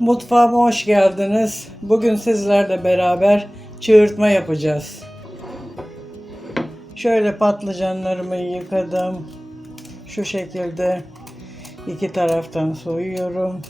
Mutfağıma hoş geldiniz. Bugün sizlerle beraber çığırtma yapacağız. Şöyle patlıcanlarımı yıkadım. Şu şekilde iki taraftan soyuyorum.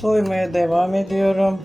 Soymaya devam ediyorum.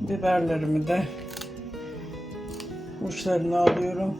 Biberlerimi de uçlarını alıyorum.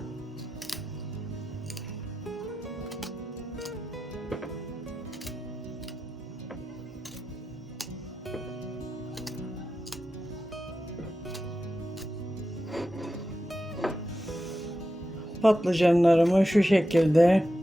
Patlıcanlarımı şu şekilde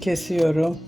kesiyorum.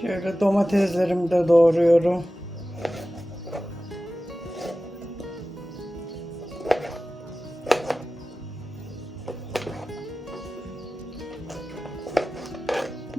Şöyle domateslerimi de doğruyorum.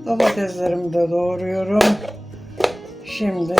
Domateslerimi de doğruyorum. Şimdi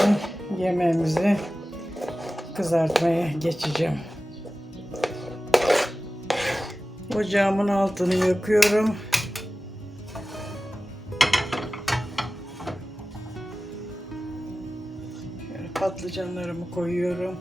yemeğimizi kızartmaya geçeceğim. Ocağımın altını yakıyorum. Patlıcanlarımı koyuyorum.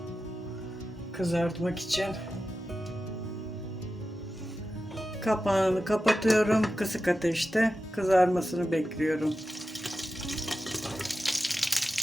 Kızartmak için. Kapağını kapatıyorum. Kısık ateşte kızarmasını bekliyorum.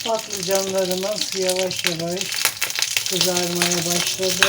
Patlıcanlarımız yavaş yavaş kızarmaya başladı.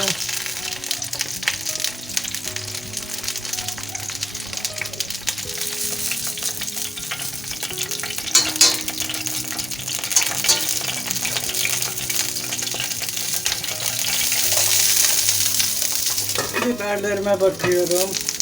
Biberlerime bakıyorum.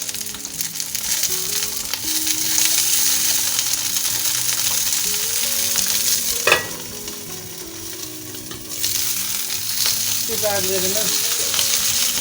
Biberlerimiz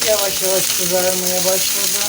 yavaş yavaş kızarmaya başladı.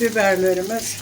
Biberlerimiz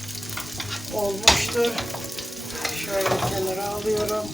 olmuştur. Şöyle kenara alıyorum.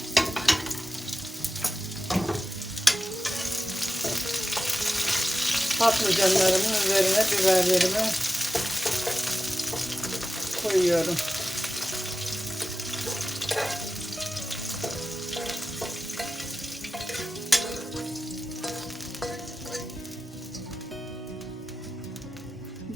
Patlıcanlarımın üzerine biberlerimi koyuyorum.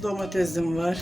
Domatesim var.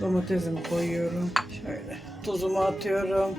Domatesimi koyuyorum. Şöyle tuzumu atıyorum.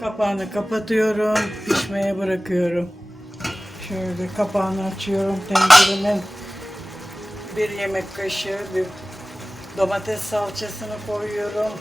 Kapağını kapatıyorum. Pişmeye bırakıyorum. Şöyle kapağını açıyorum. Tenceremin bir yemek kaşığı bir domates salçasını koyuyorum.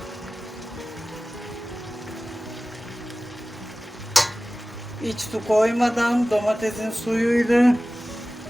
İç su koymadan domatesin suyuyla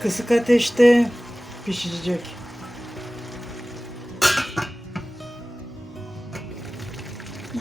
kısık ateşte pişirecek.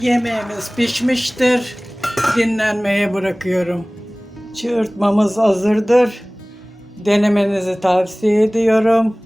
Yemeğimiz pişmiştir. Dinlenmeye bırakıyorum. Çığırtmamız hazırdır. Denemenizi tavsiye ediyorum.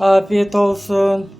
Afiyet olsun.